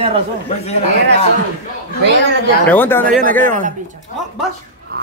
Tiene razón. Pregunta dónde viene aquello. Ah, vas.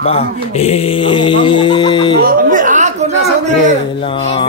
Va. Eh. Ah, con razón. Juela.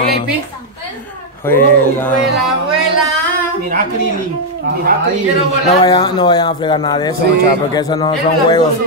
Juela. abuela. Mira, Krillin. Mira. No vayan, no vayan a fregar nada de eso, muchachos, porque eso no son juegos.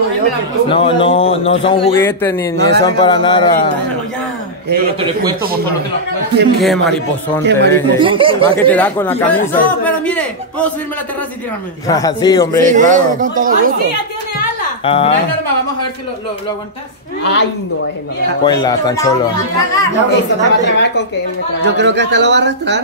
No, no, no son juguetes ni, ni son para andar a... Yo no te lo he puesto, vos solo te lo. Qué mariposón te ves. Más que te da con la No, camisa. pero mire, puedo subirme a la terraza y tirarme. Sí, hombre, claro. Con todo Ay, gusto. sí, ya tiene ala. Ah, Mira, Norma, vamos a ver si lo, lo, lo aguantas. Ay, no, es no. juela, tan cholo. Eso va a tragar con que me. Yo creo que hasta lo va a arrastrar.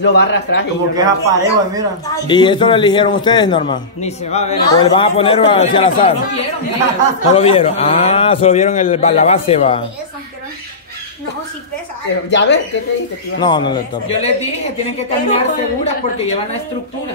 Lo va a arrastrar. y Como que es no. aparejo, eh, mira. ¿Y eso lo eligieron ustedes, Norma? Ni se va a ver. ¿O le van a poner hacia al azar? ¿No lo vieron? Ah, solo vieron el, la base, va. Ya ves, ¿qué te dije? Te No, no le toca. Yo les dije, tienen que caminar seguras porque llevan la estructura.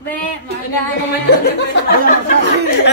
Ve, manga. En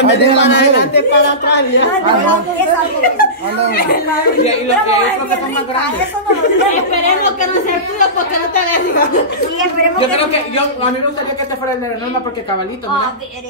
vez de para adelante, para atrás. ya. Esperemos que no sea tuyo porque no te hagas. Sí, esperemos Yo que creo no. que, yo, a mí me gustaría que este fuera el de Norma porque cabalito, Ah, mira.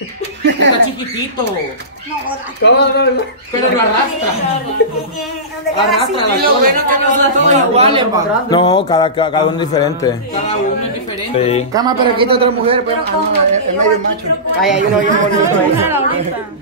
Está chiquitito. No. ¿Cómo no? no? Pero lo arrastra. Eh, eh, eh. Arrastra la Lo bueno que no son todos iguales, pa. No, cada, cada cada uno es diferente. Cada uno es diferente. Sí. Cama, pero aquí está otra mujer, pero Pero ah, no, es medio macho. Ay, hay uno bien bonito ahí.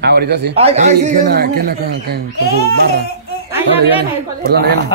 Ah, ahorita sí. Ay, ay, sí, ¿Qué sí, onda, sí. qué onda con, con- con su barra? Ay, ya ¿Dónde viene. viene? ¿Por dónde viene?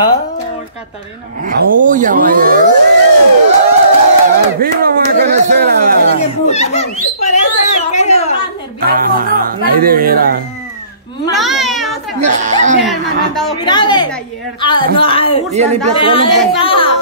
Por Catalina. Ah, oh, ya vaya. Al fin vamos a conocer a la... Por eso es que Ajá, ahí de veras. No, es otra cosa. Mira, hermano, han dado ayer. Ah, no, ay. Y el pues.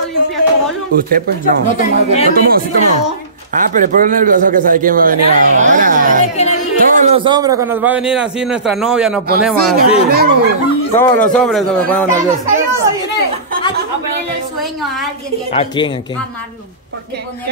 Limpia. ¿Usted pues? No. No tomó, no tomó, sí tomó. Ah, pero es por el nervioso que sabe quién va a venir ahora. Todos los hombres cuando nos va a venir así nuestra novia nos ponemos así. Todos los hombres nos ponemos nerviosos. Hay que cumplirle el sueño a alguien. ¿A quién? ¿A quién? A Marlon.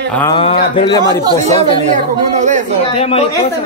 Ah, pero el de mariposón venía uno de esos.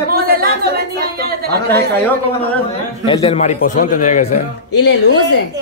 Modelando venía ya desde Ahora se cayó como uno de esos. El del mariposón tendría que ser. Y le luce.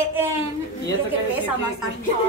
Eh, eh, eh, es que pesa.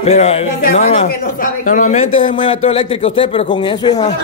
Pero eh, no, no, normalmente se mueve todo eléctrico usted, pero con eso, hija.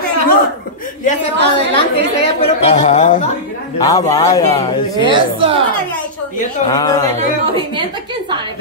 Peor. Ya se para adelante, dice ella, pero Ajá. Ah, vaya. es cierto. Yo no lo había hecho bien. Ah, El movimiento, quién sabe.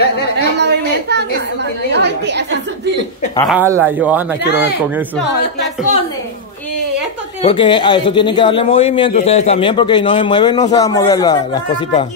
El movimiento es sutil. ah, la Johanna, quiero ver con eso. No, el tacones. Y esto tiene Porque a esto tienen que darle movimiento ustedes también, porque si no se mueven no se van a mover la- las cositas.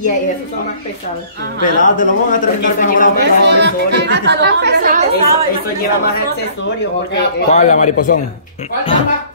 Y ahí esos son más pesados. Pelados, te lo van a terminar con una Hasta los hombres se Eso, lleva más accesorios eh, ¿Cuál, la mariposón? Faltan más cosas.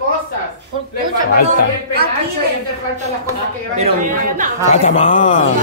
Le falta Falta. el penacho y te faltan las cosas que llevan Pero- mano. Falta más.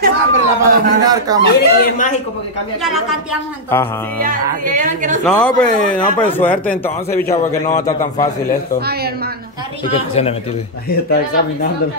Siempre la va a dominar, cama. mire y es mágico porque cambia Ya la canteamos entonces. Ajá. Ya, ella que no pues, no, pues suerte entonces, bicho, porque no está tan fácil esto. Ay, hermano. ¿Y qué se? Ahí está examinándolo.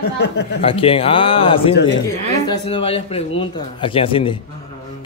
¿A quién? Ah, a Cindy. Está haciendo varias preguntas. ¿A quién, a Cindy?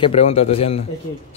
¿Qué pregunta está haciendo?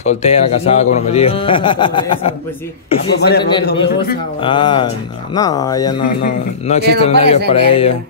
Soltera, casada, comprometida. Pues sí. Ah, nerviosa. Ah, no, ella no, no, no existen los nervios para ella.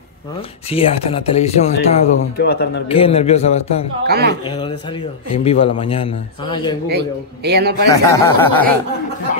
Sí, hasta en la televisión ha estado. ¿Qué va a estar nervioso? Qué nerviosa va a estar. ¿Cómo? ¿De dónde salió? En vivo a la mañana. Ah, yo en Google. Ey, ella no parece nerviosa.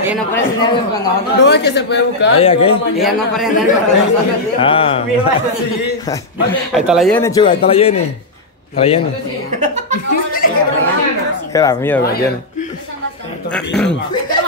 Ella no parece nerviosa cuando nosotros. No es que se puede buscar. ¿Ella qué? Ella no parece nerviosa cuando nosotros. Ah. Ahí está la Jenny, chuga, ahí está la Jenny. Está la Jenny. Qué la la Jenny.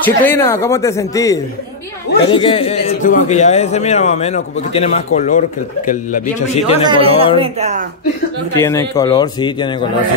Chiclina, ¿cómo te sentís? Que eh, tu maquillaje se mira más o menos, como que tiene más color que, el- que la bicha. Sí, tiene color. Tiene color, sí, tiene color. Sí.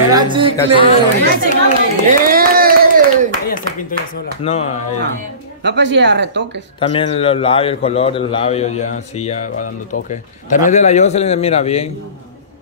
Ella se pintó ella sola. No, ella- No, pues sí, a retoques. también los labios, el color de los labios ya, sí, ya va dando toque. También de la Jocelyn se mira bien.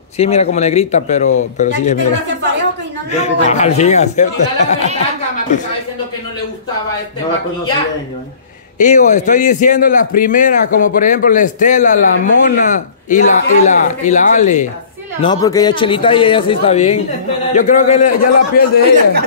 Sí, mira como negrita, pero, pero sí se Pero mira. No no Ah, Al fin Ya acepta. la americana que estaba diciendo que no le gustaba este No, maquillaje. sileño, ¿eh? Hijo, estoy diciendo las primeras, como por ejemplo la Estela, la Mona y la, y la, y la Ale. No, porque ella es chelita y ella sí está bien. Yo creo que le- ya la piel de ella.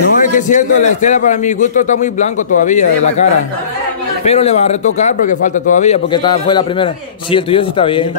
No, es que es cierto, la Estela para mi gusto está muy blanco todavía de la cara. Pero le va a retocar porque falta todavía, porque esta fue la primera. Sí, el tuyo sí está bien.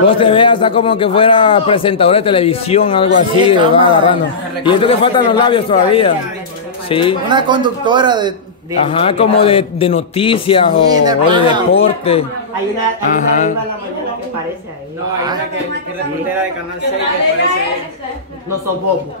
Vos te ves hasta como que fuera presentador de televisión, algo así, le va agarrando. Y esto que faltan los labios todavía. Sí. Una conductora de de- Ajá, como de, de noticias o, Sí, de o de verdad. deporte. Hay una, hay Ajá. una viva a la mañana que parece ahí. No, hay una que, que reportera de Canal 6 que parece... No son bobos.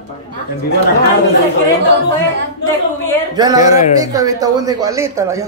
En vivo a la tarde. secreto fue descubierto. Yo en la hora pico he visto una igualita. La yo.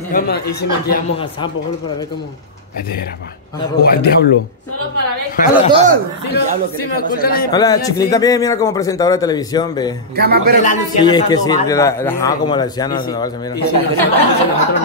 Y si maquillamos a solo para ver cómo. Es de veras, pa. O al diablo. Solo para ver. ¡A los dos! Si me ocultan las Hola, chiquilita bien, mira como presentadora de televisión, ve. Cama, pero... Sí, es que sí, de la, la- ajá, como la anciana se mira. Y si nosotros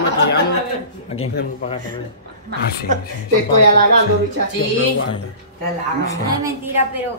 maquillamos, ¿A quién? tenemos que pagar también. Ah, sí, sí. Te estoy halagando, muchacho. Sí. No es mentira, pero.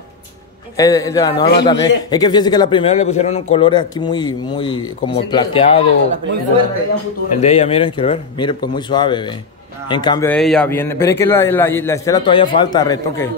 Es, es de la norma también. Es que fíjense que la primera le pusieron un color aquí muy, muy, como plateado. Muy fuerte. El de ella, miren, quiero ver. Mire, pues muy suave, ve. En cambio ella viene. Pero es que la, la, la Estela todavía falta retoque.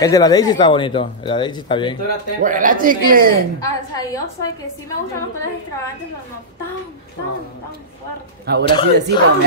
El de la Daisy está bonito. El de la Daisy está bien. ¡Huela, chicle! Ah, O sea, yo soy que sí me gustan los colores extravagantes, pero no tan, tan, tan fuertes. Ahora sí decimos, amor.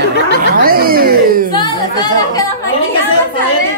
¡Ay! Todas las que nos maquillamos sabemos.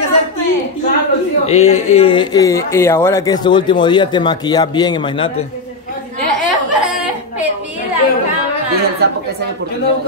Y, y, y, y ahora que es tu último día te maquillas bien, imagínate. Es para despedir la Dije el sapo que se ve por tu Vamos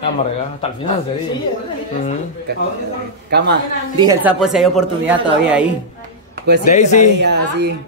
a regar hasta el final ese día. Cama, dije el sapo si hay oportunidad todavía ahí. Pues sí, Daisy.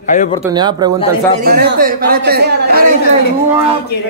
Hay oportunidad, pregunta al sapo. Espérate, espérate.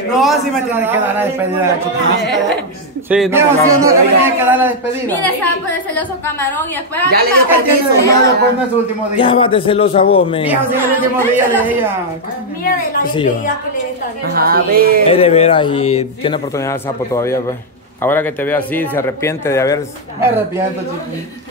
No, si me tiene que dar la despedida de la chiquita. Sí, no, Mira, pues, si o no, vamos. que me tiene que dar la despedida. Mira, estaba por el celoso camarón y después. Ya le permiso. Ya no, después no es su último Ya día. vas de celosa vos. Hijo, si es el último día de ella. Mira de la despedida que le den Ajá, Es ve. de veras y tiene oportunidad el sapo todavía, pues. Ahora que te ve así, se arrepiente de haber... Me arrepiento, chiquita.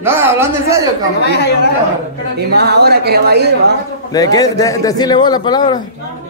No, hablando en serio, cabrón. Y más ahora que se va a ir, va. ¿De qué? De, decirle vos la palabra.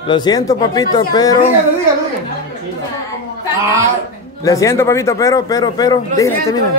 Lo siento, papito, pero... Dígalo, dígalo, dígalo. Le siento, papito, pero, pero, pero... Dígale, termina.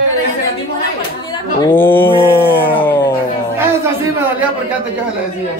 Oh. Eso sí me dolía porque antes yo se lo decía.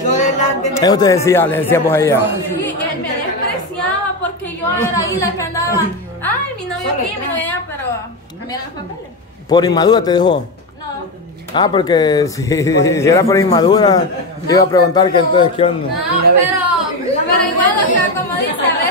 Eso te decía, le decíamos a ella. Sí, él me despreciaba porque yo era ahí la que andaba. Ay, mi novio aquí, mi novio allá, pero. Mira los papeles. Por inmadura te dejó. No. Ah, porque si, si era por inmadura, te iba a preguntar que entonces qué onda. No, pero, pero igual, o sea, como dice, a veces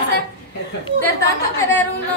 de tanto querer uno,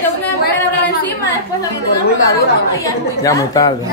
de una mujer por encima, después lo viene a enamorado uno y ya es muy Ya tarde.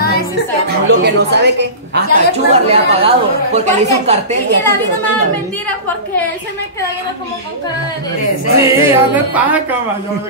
Lo que no sabe que hasta Chugar le ha pagado porque le hizo un cartel. Y que la vida me da mentira porque él se me queda viendo como con cara de... de- Sí. Yo me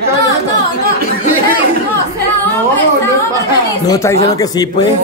No, no, no, no, no, sea hombre, sea hombre, me dice. No, está diciendo que sí, pues.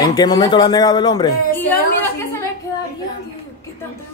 ¿En qué momento lo ha negado el hombre? Y yo que se me queda viendo.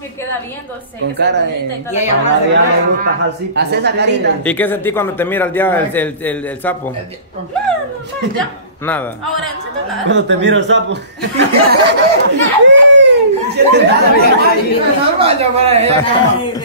¿Qué tanto me queda viendo? Sé Con se cara de- y y la ella más. Le gusta así. Hace esa carita. ¿Y qué sentí cuando te mira el día el, el, el- el sapo? No, no, ya. Nada. Ahora no se trata. Cuando te mira el sapo.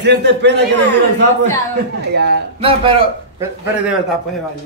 Sientes pena que le mira el sapo. No, pero, pero, pero de verdad, pues de baño.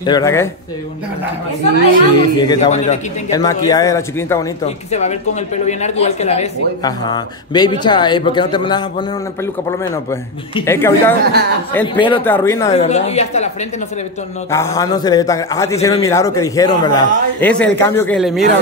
¿De verdad que? Eso Sí, vaya. sí, es que está bonito. El maquillaje de la chiquita está bonito. Y que se va a ver con el pelo bien largo igual que la vez. Ajá. Baby, cha, eh, ¿por qué no te mandas a poner una peluca por lo menos, pues? Es que ahorita el pelo te arruina, de verdad. Y hasta la frente no se le ve todo. No, Ajá, no se le ve tan... Ah, te hicieron el milagro que dijeron, ¿verdad? Ese es el cambio que le mira.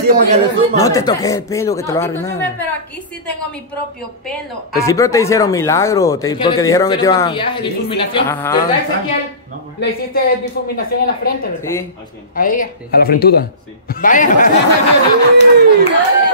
sí. No te toques el pelo, que te lo va a arruinar. pero aquí sí tengo mi propio pelo. Pues sí, pero te hicieron milagro, te- porque dijeron que te iban... Ajá. ¿Verdad, Ezequiel? Le hiciste difuminación en la frente, ¿verdad? Sí. A ella. ¿A la frentuda? Vaya.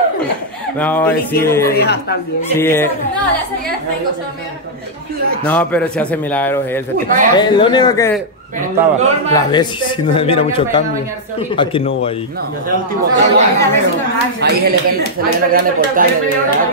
No, sí. Sí, eh, No, pero se hace milagros él. Lo único que no estaba. Norma, La vez ustedes si no se mira mucho cambio. Aquí no ahí. Ahí se le ven, se le verdad.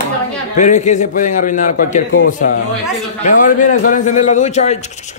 Pero es que se pueden arruinar cualquier cosa. Mejor mira, solo encender la ducha pues.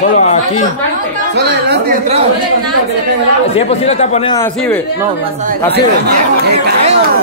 solo aquí. Solo adelante y atrás. Si es posible te pones así, ve. No, así ve.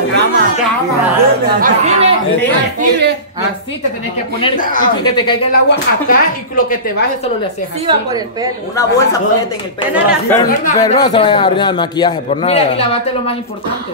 Así ve, así ve, así te tenés que poner y que te caiga el agua acá y lo que te baje solo le haces así. Sí, va por el pelo. Una bolsa ponete en el pelo. Pero, pero no se vayan a arruinar el maquillaje por Mira, y nada. lavate lo más importante.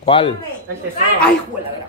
¿Cuál? Ay, juela, verdad.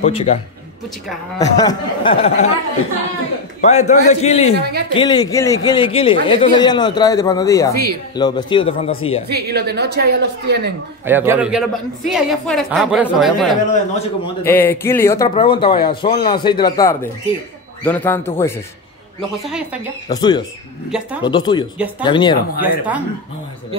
Puchica. Puchica. Vale, entonces, Kili, Kili, Kili, Kili, Kili. Estos serían los trajes de fantasía. Sí. Los vestidos de fantasía. Sí, y los de noche allá los tienen. Allá Ya los- todavía. ya los van- Sí, allá afuera están. Ah, por eso, allá afuera. Verlo de noche como antes. Eh, Kili, otra pregunta, vaya. Son las 6 de la tarde. Sí. ¿Dónde están tus jueces? Los jueces ahí están ya. ¿Los tuyos? Ya están. ¿Los dos tuyos? Ya están. ¿Ya vinieron? Ya están. Ya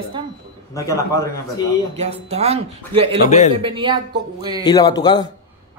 están. No que a las cuadras en verdad. Sí, ya están. Eh, Los ¿Los de jueces co- eh, ¿Y la batucada?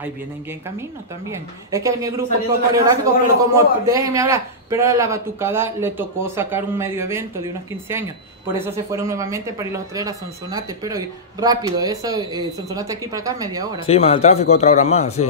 Ahí vienen bien camino también. Es que venía el grupo coreográfico, pero como, déjenme hablar, pero a la batucada le tocó sacar un medio evento de unos 15 años. Por eso se fueron nuevamente para irlos a traer a Sonsonate. Pero rápido, eso, eh, Sonsonate aquí para acá, media hora. Sí, más el tráfico otra hora más, sí.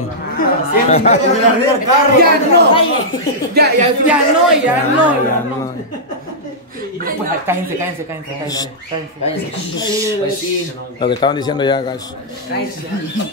Ya no, ya, ya, ya no, ya no, ya no. Cállense, cállense, cállense, cállense, cállense. Sí. Lo que estaban diciendo ya, guys.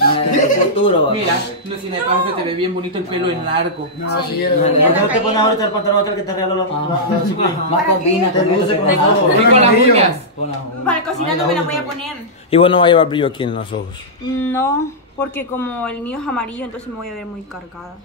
Va. Mira, no si me pasa, se te ve bien bonito el pelo en largo. ¿Por qué no te pones ahorita el pantalón aquel que te regaló la, ciclista? Más combina Te con luce con todo. Y con las uñas. Para cocinar no me la voy a poner. Y bueno, va a llevar brillo aquí en los ojos. No, porque como el mío es amarillo, entonces me voy a ver muy cargada.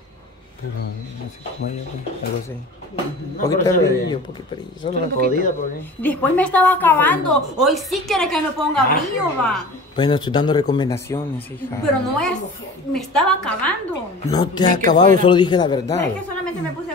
Pero, no sé cómo ella, pues, algo así. Un poquito de brillo, un poquito de brillo. Solo un poquito. Jodida, ¿por qué? Después me estaba acabando. Hoy sí quiere que me ponga brillo, va. Bueno, estoy dando recomendaciones, hija. Pero no es. Me estaba acabando. No te ha acabado, solo dije la verdad. es que solamente me puse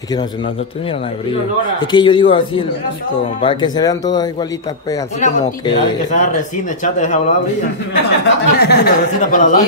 Es que no, no, no te miran nada de brillo. Es que yo digo así, el brillo, para que se vean todas igualitas, pues, así como Mira, que que... esa resina, echate, deja hablar, brilla. La resina para la.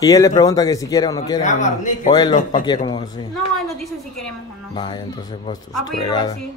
Y él le pregunta que si quiere o no quiere, o, no. o él los paquea como así. No, él nos dice si queremos o no. Vaya, entonces vos tu Ah, pues yo así.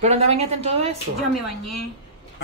Pero anda bañate en todo eso. Ya me bañé.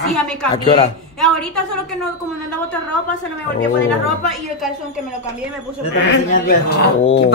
Sí, ya me cambié. qué hora? Ahorita solo que no, como no andaba otra ropa, solo me volví a poner la Oh. ropa y el calzón que me lo cambié me puse Ya por estamos enseñando eso. Oh.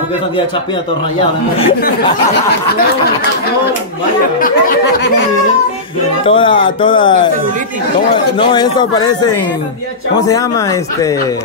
Porque esos días chapina todo rayado. Toda, toda, toda- no, esto parecen, ¿cómo se llama? Este,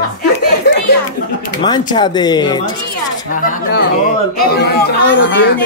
manchas de,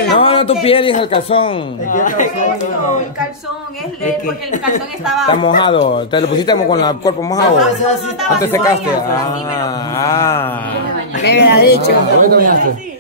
no, no tu piel, hija, el calzón, Eso, el calzón, es es porque el calzón estaba. está mojado, te lo pusiste como con el cuerpo mojado, No, no te secaste, así, así me ah, hubiera dicho. ¿dónde te bañaste?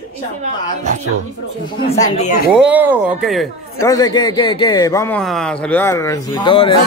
Sandía. Oh, ok. Entonces, ¿qué, qué, qué? Vamos a saludar a los suscriptores.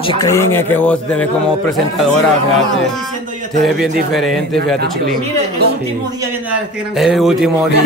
Chiquilín, es que vos te ves como presentadora, fíjate. Te ves bien diferente, fíjate, Chiquilín. El último Sí. día viene a dar este gran El último día.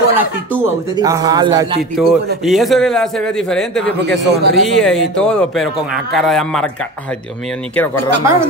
Con la actitud, usted dice. Ajá, la actitud. Y eso que la hace ver diferente, porque sonríe y todo, pero con la cara de amarca. Ay, Dios mío, ni quiero acordarme.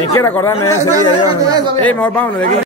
Ni quiero acordarme de ese día. Eh, mejor vámonos de aquí.